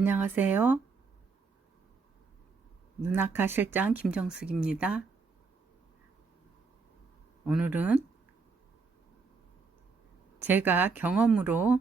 안녕하세요. 눈아카 실장 김정숙입니다. 오늘은 제가 경험으로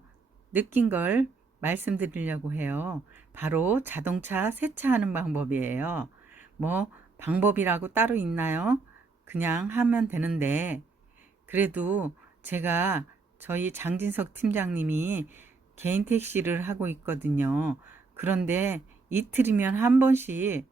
느낀 걸 말씀드리려고 해요. 바로 자동차 세차하는 방법이에요. 뭐 방법이라고 따로 있나요? 그냥 하면 되는데 그래도 제가 저희 장진석 팀장님이 개인 택시를 하고 있거든요. 그런데 이틀이면 한 번씩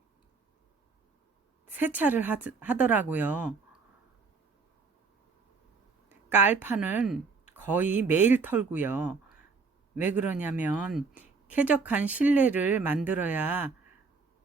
세차를 하, 하더라고요. 깔판은 거의 매일 털고요. 왜 그러냐면 쾌적한 실내를 만들어야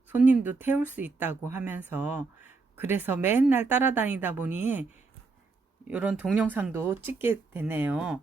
손님도 태울 수 있다고 하면서 그래서 맨날 따라다니다 보니 이런 동영상도 찍게 되네요.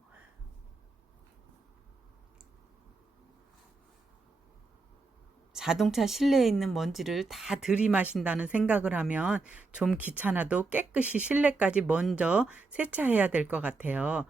자동차 실내에 있는 먼지를 다 들이마신다는 생각을 하면 좀 귀찮아도 깨끗이 실내까지 먼저 세차해야 될 것 같아요.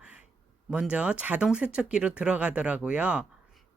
먼저 자동 세척기로 들어가더라고요.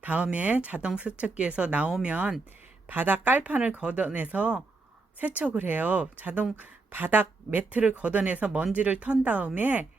다음에 자동 세척기에서 나오면 바닥 깔판을 걷어내서 세척을 해요. 자동 바닥 매트를 걷어내서 먼지를 턴 다음에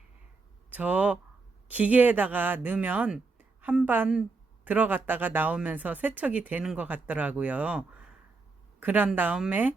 저 기계에다가 넣으면 한반 들어갔다가 나오면서 세척이 되는 것 같더라고요. 그런 다음에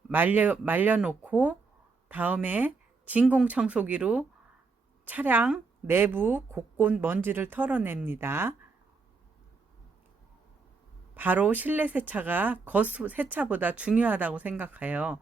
말려, 말려놓고 다음에 진공 청소기로 차량 내부 곳곳 먼지를 털어냅니다. 바로 실내 세차가 겉 세차보다 중요하다고 생각해요.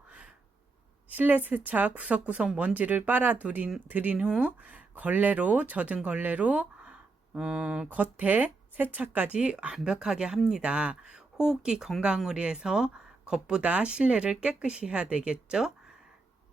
실내 세차 구석구석 먼지를 빨아들인 들인 후 걸레로 젖은 걸레로 어, 겉에 세차까지 완벽하게 합니다. 호흡기 건강을 위해서 겉보다 실내를 깨끗이 해야 되겠죠.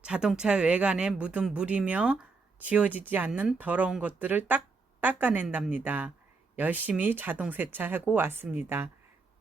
자동차 외관에 묻은 물이며 지워지지 않는 더러운 것들을 딱 닦아낸답니다. 열심히 자동 세차하고 왔습니다.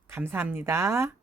감사합니다.